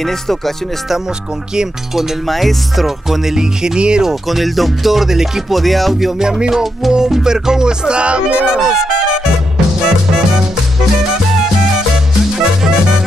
Y en esta ocasión estamos con quién? Con el maestro, con el ingeniero, con el doctor del equipo de audio, mi amigo Bumper, ¿cómo estamos?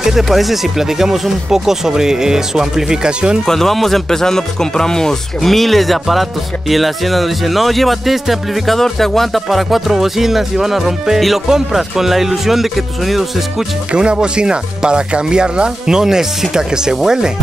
¿Qué te parece si platicamos un poco sobre eh, su amplificación? Cuando vamos empezando, pues compramos miles de aparatos. Y en la tienda nos dicen, no, llévate este amplificador, te aguanta para cuatro bocinas y van a romper. Y lo compras con la ilusión de que tu sonido se escuche. Que una bocina, para cambiarla, no necesita que se vuele.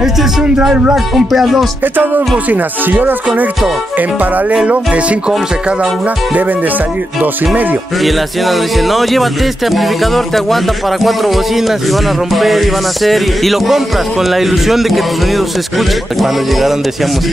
Este es un Drive Rack, un PA2. Estas dos bocinas, si yo las conecto en paralelo, de 5 ohms de cada una, deben de salir dos y medio. Y en la tienda nos dicen, no, llévate este amplificador, te aguanta para cuatro bocinas y van a romper y van a hacer. Y, y lo compras con la ilusión de que tu sonido se escuche. Cuando llegaron decíamos,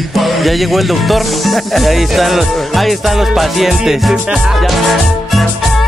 ya llegó el doctor, y ahí están los, ahí están los pacientes. Ya.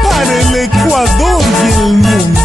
para el Ecuador y el mundo.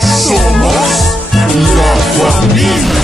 Somos.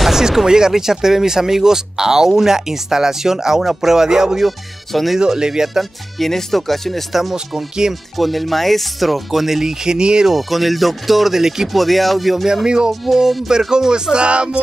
Así es como llega Richard TV, mis amigos, a una instalación, a una prueba de audio, sonido Leviatán. Y en esta ocasión estamos con quién? Con el maestro, con el ingeniero, con el doctor del equipo de audio, mi amigo Bumper, ¿cómo estamos?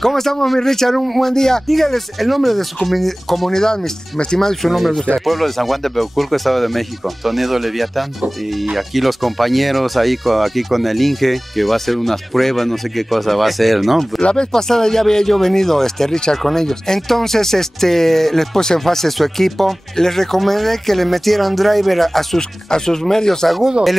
¿Cómo estamos, mi Richard? Un buen día. Dígales el nombre de su comuni- comunidad, mi, mi estimado, y su nombre de usted. El pueblo de San Juan de Peuculco, Estado de México, Sonido Leviatán. Y aquí los compañeros, ahí aquí con el Inge, que va a hacer unas pruebas, no sé qué cosa va a hacer, ¿no? La vez pasada ya había yo venido, este, Richard, con ellos. Entonces, este, les puse en fase su equipo. Les recomendé que le metieran driver a, sus, a sus medios agudos. El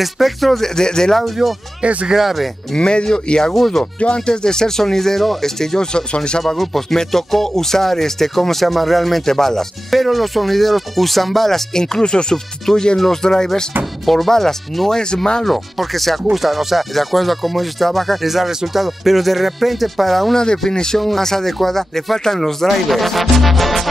espectro de- de- del audio es grave, medio y agudo. Yo antes de ser sonidero, este, yo so- sonizaba grupos. Me tocó usar, este, ¿cómo se llama? Realmente balas. Pero los sonideros usan balas, incluso sustituyen los drivers por balas. No es malo, porque se ajustan, o sea, de acuerdo a cómo ellos trabajan, les da resultado. Pero de repente, para una definición más adecuada, le faltan los drivers.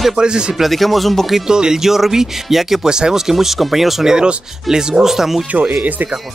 ¿Qué te parece si platicamos un poquito del Yorbi? Ya que pues sabemos que muchos compañeros sonideros les gusta mucho eh, este cajón.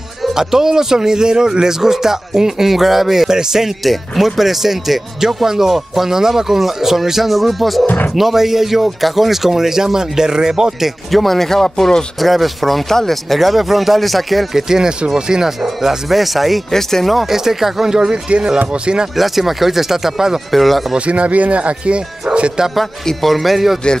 A todos los sonideros les gusta un, un grave presente, muy presente. Yo cuando, cuando andaba con, sonorizando grupos, no veía yo cajones como les llaman de rebote. Yo manejaba puros graves frontales. El grave frontal es aquel que tiene sus bocinas, las ves ahí. Este no, este cajón Jorvik tiene la bocina. Lástima que ahorita está tapado, pero la bocina viene aquí, se tapa y por medio del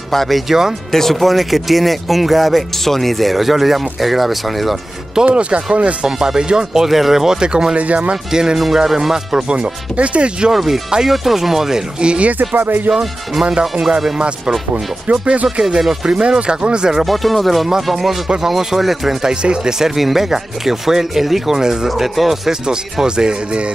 pabellón se supone que tiene un grave sonidero. Yo le llamo el grave sonidor. Todos los cajones con pabellón o de rebote, como le llaman, tienen un grave más profundo. Este es Jorvik. Hay otros modelos y, y este pabellón manda un grave más profundo. Yo pienso que de los primeros cajones de rebote, uno de los más famosos fue el famoso L36 de Servin Vega, que fue el, el ícono de, de todos estos tipos de, de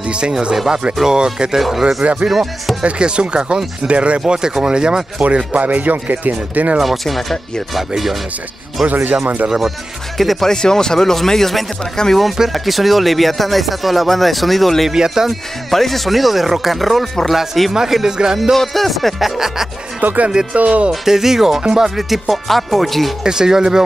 diseños de baffle. Lo que te re- reafirmo es que es un cajón de rebote, como le llaman, por el pabellón que tiene. Tiene la bocina acá y el pabellón es este. Por eso le llaman de rebote. ¿Qué te parece? Vamos a ver los medios. Vente para acá, mi bumper. Aquí sonido Leviatán. Ahí está toda la banda de sonido Leviatán. Parece sonido de rock and roll por las imágenes grandotas. Tocan de todo. Te digo, un baffle tipo Apogee. Este yo le veo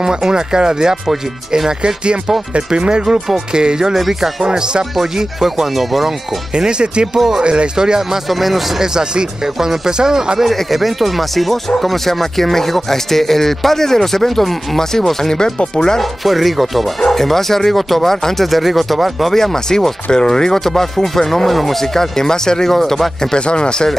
una- cara de Apogee. En aquel tiempo, el primer grupo que yo le vi cajones Apogee fue cuando Bronco. En ese tiempo, eh, la historia más o menos es así. Eh, Cuando empezaron a haber e- eventos masivos, ¿cómo se llama aquí en México? Este, el padre de los eventos masivos a nivel popular fue Rigo Tobar. En base a Rigo Tobar, antes de Rigo Tobar, no había masivos, pero Rigo Tobar fue un fenómeno musical. Y en base a Rigo Tobar empezaron a hacer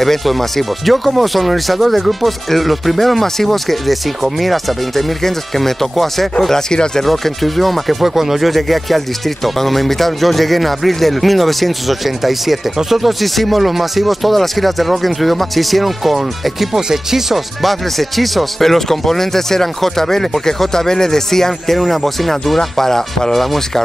eventos masivos. Yo como sonorizador de grupos, eh, los primeros masivos que de 5 mil hasta 20 mil gentes que me tocó hacer las giras de rock en tu idioma, que fue cuando yo llegué aquí al distrito. Cuando me invitaron, yo llegué en abril del 1987. Nosotros hicimos los masivos, todas las giras de rock en tu idioma se hicieron con equipos hechizos, baffles hechizos, pero los componentes eran JBL, porque JBL decían que era una bocina dura para, para la música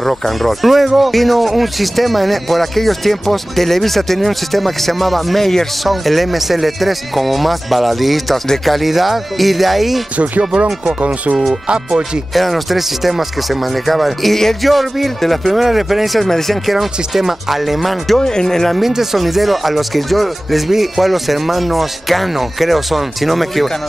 rock and roll. Luego vino un sistema, en- por aquellos tiempos, Televisa tenía un sistema que se llamaba Meyer Sound, el MSL3, como más baladistas de calidad, y de ahí surgió Bronco con su Apogee. Eran los tres sistemas que se manejaban. Y el Jorville, de las primeras referencias, me decían que era un sistema alemán. Yo en el ambiente sonidero a los que yo les vi fue a los hermanos Cano, creo son, si no me equivoco.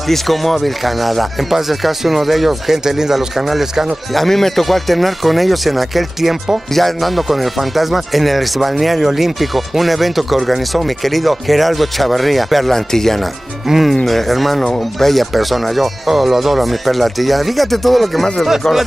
Disco Móvil Canadá. En paz descanse uno de ellos, gente Gente Linda, los canales canos. A mí me tocó alternar con ellos en aquel tiempo, ya andando con el fantasma, en el balneario olímpico, un evento que organizó mi querido Gerardo Chavarría, Perla Antillana. Mm, hermano, bella persona, yo oh, lo adoro a mi Perla Antillana. Fíjate todo lo que más me recuerda.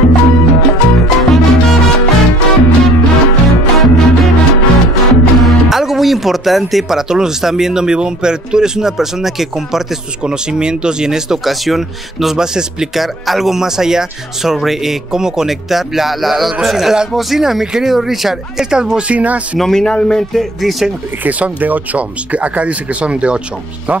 Importante para todos los que están viendo mi bumper, tú eres una persona que compartes tus conocimientos y en esta ocasión nos vas a explicar algo más allá sobre eh, cómo conectar la- la- las bocinas. Las bocinas, mi querido Richard, estas bocinas nominalmente dicen que son de 8 ohms. Acá dice que son de 8 ohms, ¿no?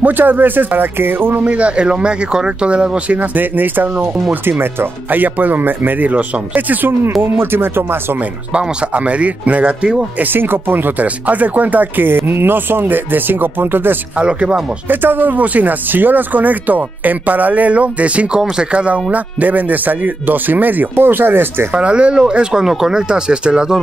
Muchas veces para que uno mida el ohmaje correcto de las bocinas ne- necesita uno un multímetro. Ahí ya puedo me- medir los ohms. Este es un, un multímetro más o menos. Vamos a, medir negativo, es 5.3. Haz de cuenta que no son de, de 5.3. A lo que vamos. Estas dos bocinas, si yo las conecto en paralelo de 5 ohms de cada una, deben de salir dos y medio. Puedo usar este. Paralelo es cuando conectas este, las dos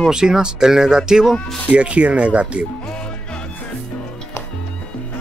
bocinas, el negativo y aquí el negativo.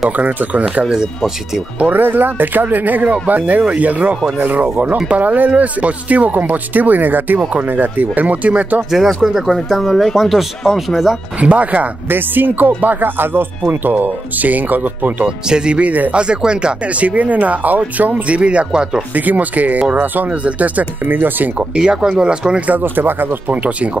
Lo conectas con el cable de positivo. Por regla, el cable negro va en negro y el rojo en el rojo, ¿no? En paralelo es positivo con positivo y negativo con negativo. El multímetro, te das cuenta conectándole cuántos ohms me da. Baja de 5, baja a 2.5, 2 puntos. Se divide. Haz de cuenta, si vienen a, a 8 ohms, divide a 4. Dijimos que por razones del teste midió 5. Y ya cuando las conectas 2 te baja a 2.5.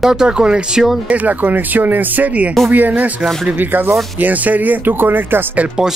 La otra conexión es la conexión en serie. Tú vienes, el amplificador, y en serie tú conectas el positivo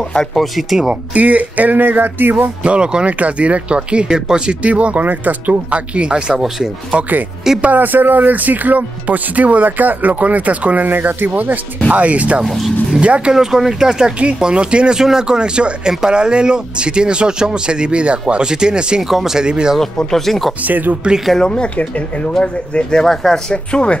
al positivo. Y el negativo no lo conectas directo aquí. El positivo conectas tú aquí a esta bocina. Ok. Y para cerrar el ciclo, positivo de acá lo conectas con el negativo de este. Ahí estamos. Ya que los conectaste aquí, cuando tienes una conexión en paralelo, si tienes 8 ohms se divide a 4. O si tienes 5 ohms se divide a 2.5. Se duplica el ohmaje. En, en lugar de, de- bajarse, sube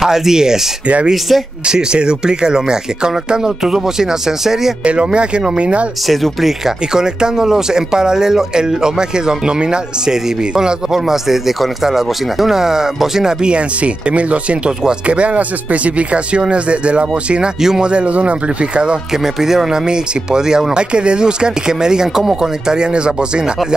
a 10. ¿Ya viste? Sí, se duplica el ohmaje. Conectando tus dos bocinas en serie, el ohmaje nominal se duplica. Y conectándolos en paralelo, el ohmaje nominal se divide. Son las dos formas de, de conectar las bocinas. Una bocina BNC de 1200 watts. Que vean las especificaciones de, de la bocina y un modelo de un amplificador que me pidieron a mí si podía uno. Hay que deduzcan y que me digan cómo conectarían esa bocina. De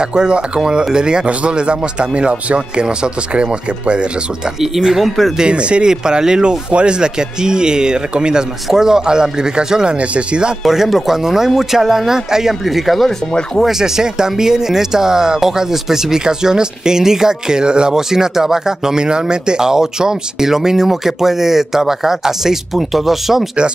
acuerdo a cómo le digan, nosotros les damos también la opción que nosotros creemos que puede resultar. Y, y mi bumper de Dime. serie paralelo, ¿cuál es la que a ti eh, recomiendas más? De acuerdo a la amplificación, la necesidad. Por ejemplo, cuando no hay mucha lana, hay amplificadores como el QSC. También en esta hoja de especificaciones indica que la bocina trabaja nominalmente a 8 ohms y lo mínimo que puede trabajar a 6.2 ohms. Las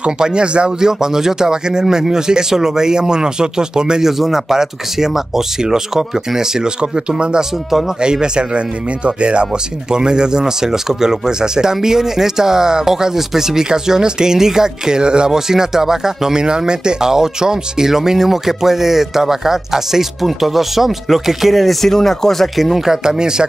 compañías de audio, cuando yo trabajé en el MES Music, eso lo veíamos nosotros por medio de un aparato que se llama osciloscopio. En el osciloscopio tú mandas un tono y ahí ves el rendimiento de la bocina. Por medio de un osciloscopio lo puedes hacer. También en esta hoja de especificaciones te indica que la bocina trabaja nominalmente a 8 y lo mínimo que puede trabajar a 6.2 ohms. Lo que quiere decir una cosa que nunca también se ha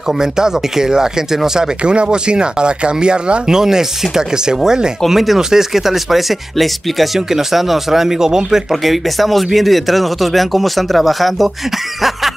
comentado y que la gente no sabe, que una bocina para cambiarla no necesita que se vuele. Comenten ustedes qué tal les parece la explicación que nos está dando nuestro amigo Bumper, porque estamos viendo y detrás de nosotros vean cómo están trabajando.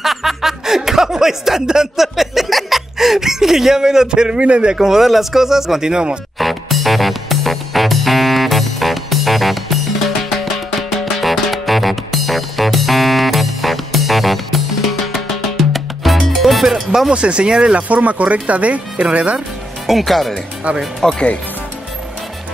cómo están dándole. que ya me lo terminen de acomodar las cosas. Continuamos. Vamos a enseñarle la forma correcta de enredar. Un cable. A ver, Ok.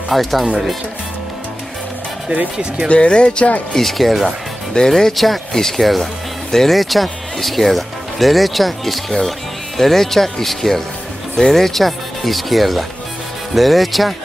Ahí está, mi Rich. derecha, izquierda. Derecha, izquierda. Derecha, izquierda. Derecha, izquierda. Derecha, izquierda. Derecha, izquierda. Derecha, izquierda. Derecha.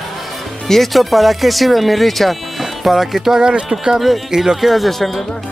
¿Y esto para qué sirve, mi Richard? Para que tú agarres tu cable y lo quieras desenredar.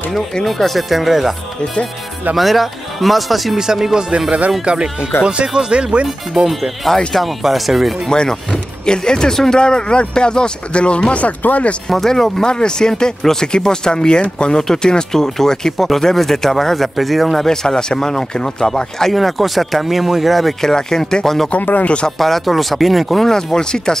Y, nu- y nunca se te enreda. ¿Viste? La manera más fácil, mis amigos, de enredar un cable. Un cable. Consejos del buen Bumper. Ahí estamos para servir. Bueno, este es un Rack PA2 de los más actuales, modelo más reciente. Los equipos también, cuando tú tienes tu, tu equipo, los debes de trabajar de pedida una vez a la semana, aunque no trabaje. Hay una cosa también muy grave que la gente, cuando compran sus aparatos, los vienen con unas bolsitas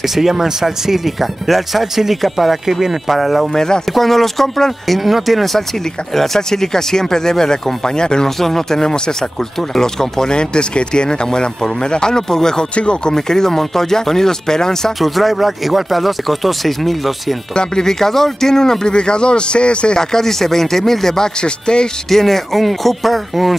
que se llaman sal sílica. La sal sílica, ¿para qué viene? Para la humedad. Y cuando los compran no tienen sal sílica, la sal sílica siempre debe de acompañar, pero nosotros no tenemos esa cultura. Los componentes que tienen se muelan por humedad. Ah, no, por Huejotzingo con mi querido Montoya, Sonido Esperanza Su drive rack igual para dos, le costó 6200. El amplificador tiene un amplificador CS, acá dice 20000 de backstage, tiene un Cooper, un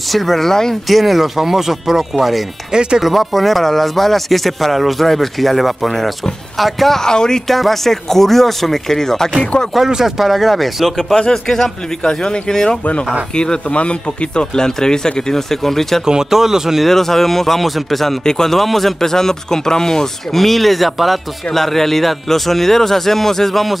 Silverline, tiene los famosos Pro 40. Este lo va a poner para las balas y este para los drivers que ya le va a poner a su. Acá ahorita va a ser curioso, mi querido. Aquí, ¿cuál, cuál usas para graves? Lo que pasa es que esa amplificación, ingeniero, bueno, aquí retomando un poquito la entrevista que tiene usted con Richard, como todos los sonideros sabemos, vamos empezando. Y cuando vamos empezando, pues compramos miles de aparatos. La realidad, los sonideros hacemos es vamos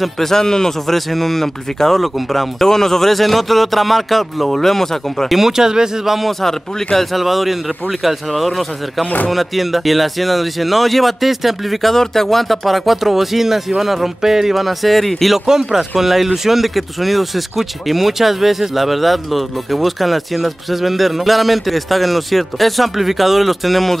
empezando, nos ofrecen un amplificador, lo compramos. Luego nos ofrecen otro de otra marca, lo volvemos a comprar. Y muchas veces vamos a República del Salvador y en República del Salvador nos acercamos a una tienda y en la tienda nos dicen, no, llévate este amplificador, te aguanta para cuatro bocinas y van a romper y van a hacer y, y lo compras con la ilusión de que tu sonido se escuche. Y muchas veces, la verdad, lo, lo que buscan las tiendas pues es vender, ¿no? Claramente está en lo cierto. Esos amplificadores los tenemos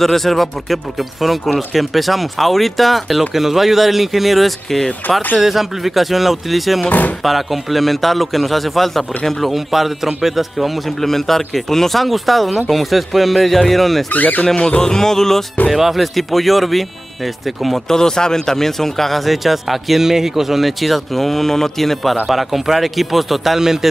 de reserva, ¿por qué? Porque fueron con los que empezamos. Ahorita lo que nos va a ayudar el ingeniero es que parte de esa amplificación la utilicemos para complementar lo que nos hace falta. Por ejemplo, un par de trompetas que vamos a implementar que pues nos han gustado, ¿no? Como ustedes pueden ver, ya vieron, este, ya tenemos dos módulos de baffles tipo Yorby. Este, como todos saben, también son cajas hechas. Aquí en México son hechizas, pues uno no tiene para, para comprar equipos totalmente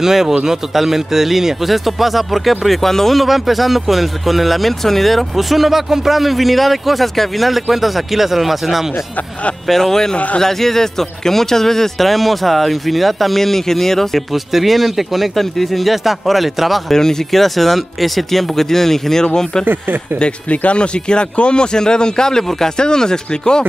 nuevos, ¿no? Totalmente de línea. Pues esto pasa, ¿por qué? Porque cuando uno va empezando con el, con el ambiente sonidero, pues uno va comprando infinidad de cosas que al final de cuentas aquí las almacenamos. Pero bueno, pues así es esto. Que muchas veces traemos a infinidad también de ingenieros que pues te vienen, te conectan y te dicen, ya está, órale, trabaja. Pero ni siquiera se dan ese tiempo que tiene el ingeniero Bumper de explicarnos siquiera cómo se enreda un cable, porque hasta es donde se explicó.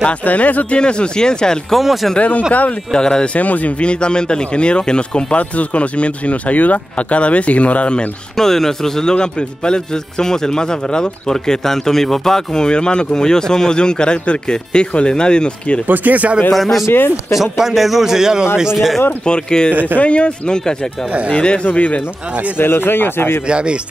Hasta en eso tiene su ciencia, el cómo se enreda un cable. Le agradecemos infinitamente al ingeniero que nos comparte sus conocimientos y nos ayuda a cada vez ignorar menos. Uno de nuestros eslogan principales pues, es que somos el más aferrado, porque tanto mi papá como mi hermano como yo somos de un carácter que, híjole, nadie nos quiere. Pues quién sabe, Pero para mí también- son pan de dulce, ya los viste. Porque de sueños nunca se acaba. Y de eso vive, ¿no? Así es, de los sueños se vive. Ya viste.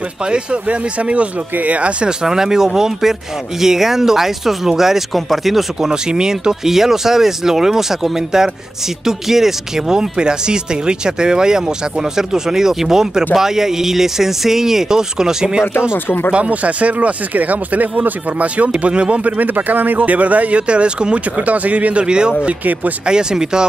Pues para eso, vean mis amigos lo que hace nuestro amigo Bumper y llegando a estos lugares compartiendo su conocimiento. Y ya lo sabes, lo volvemos a comentar, si tú quieres que Bumper asista y Richard TV vayamos a conocer tu sonido y Bumper vaya y les enseñe todos sus conocimientos, Compartamos, compartamos. vamos a hacerlo, así es que dejamos teléfonos, información. Y pues mi Bumper, vente para acá mi amigo, de verdad yo te agradezco mucho. Que ahorita vamos a seguir viendo el video, el que pues hayas invitado a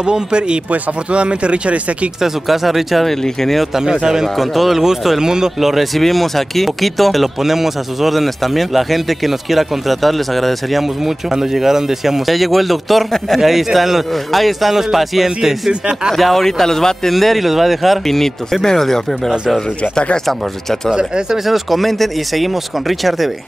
Bumper y pues afortunadamente Richard esté aquí, Esta es su casa, Richard, el ingeniero también Gracias, saben, gracias, con todo el gusto del mundo, lo recibimos aquí, poquito, se lo ponemos a sus órdenes también. La gente que nos quiera contratar les agradeceríamos mucho. Cuando llegaron decíamos, ya llegó el doctor, y ahí están los, ahí están los pacientes. Ya ahorita los va a atender y los va a dejar finitos. Primero Dios, primero Dios, Richard. Hasta acá estamos, Richard, todavía. esta vez nos comenten y seguimos con Richard TV.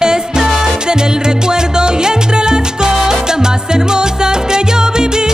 Estás en el recuerdo y entre las cosas más hermosas que yo viví,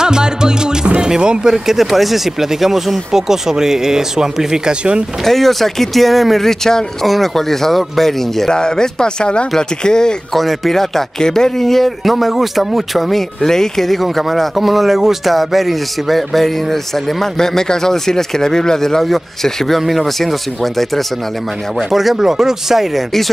amargo y dulce. Mi bumper, ¿qué te parece si platicamos un poco sobre eh, su amplificación? Ellos aquí tienen, mi Richard, un ecualizador Behringer. La vez pasada platiqué con el pirata que Behringer no me gusta mucho a mí. Leí que dijo un camarada, ¿cómo no le gusta Behringer si Be- Behringer es alemán? Me, me he cansado de decirles que la Biblia del audio se escribió en 1953 en Alemania. Bueno, por ejemplo, Brooks Siren hizo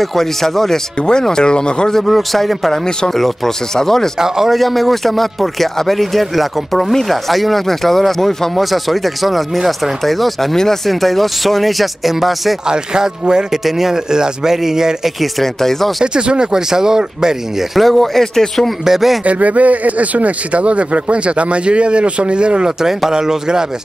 ecualizadores y bueno, pero lo mejor de Brooks Siren para mí son los procesadores. Ahora ya me gusta más porque a Behringer la compró Midas. Hay unas mezcladoras muy famosas ahorita que son las Midas 32. Las Midas 32 son hechas en base al hardware que tenían las Behringer X32. Este es un ecualizador Behringer. Luego este es un bebé. El bebé es, un excitador de frecuencias. La mayoría de los sonideros lo traen para los graves,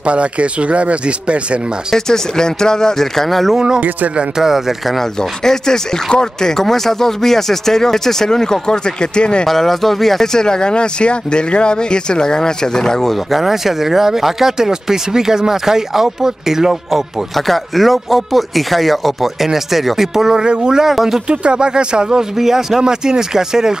para que sus graves dispersen más. Esta es la entrada del canal 1 y esta es la entrada del canal 2. Este es el corte. Como es a dos vías estéreo, este es el único corte que tiene para las dos vías. Esta es la ganancia del grave y esta es la ganancia del agudo. Ganancia del grave. Acá te lo especificas más high output y low output. Acá low output y high output en estéreo. Y por lo regular, cuando tú trabajas a dos vías, nada más tienes que hacer el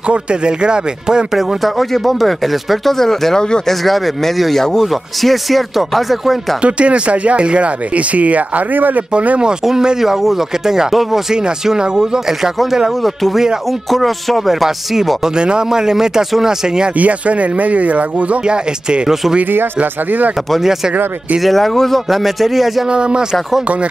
corte del grave. Pueden preguntar, oye, Bomber, el espectro del, del audio es grave, medio y agudo. Si es cierto, haz de cuenta, tú tienes allá el grave. Y si arriba le ponemos un medio agudo que tenga dos bocinas y un agudo, el cajón del agudo tuviera un crossover pasivo, donde nada más le metas una señal y ya suena el medio y el agudo, ya este, lo subirías, la salida la pondrías el grave. Y del agudo la meterías ya nada más cajón. Con el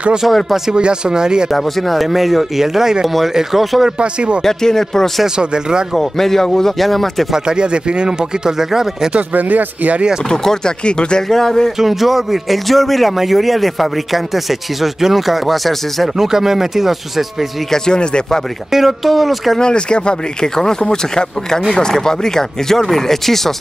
crossover pasivo ya sonaría la bocina de medio y el driver. Como el, el crossover pasivo ya tiene el proceso del rango medio agudo, ya nada más te faltaría definir un poquito el del grave. Entonces vendrías y harías tu corte aquí. Pues del grave es un Jorbir. El Jorbir, la mayoría de fabricantes hechizos, yo nunca, voy a ser sincero, nunca me he metido a sus especificaciones de fábrica. Pero todos los carnales que han que conozco muchos canijos que fabrican el Jorbir, hechizos.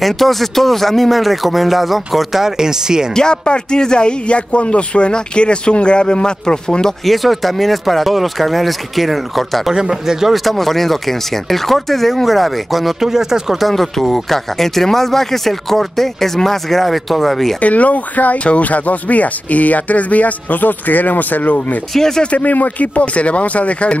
Entonces todos a mí me han recomendado cortar en 100. Ya a partir de ahí, ya cuando suena, quieres un grave más profundo. Y eso también es para todos los carnales que quieren cortar. Por ejemplo, del Jorbir estamos poniendo que en 100. El corte de un grave, cuando tú ya estás cortando tu caja, entre más bajes el corte, es más grave todavía. El low high se usa a dos vías y a tres vías nosotros queremos el low mid. Si es este mismo equipo, se le vamos a dejar el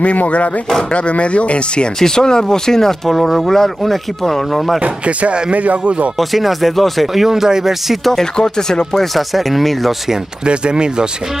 mismo grave, grave medio en 100. Si son las bocinas por lo regular, un equipo normal que sea medio agudo, bocinas de 12 y un drivercito, el corte se lo puedes hacer en 1200, desde 1200.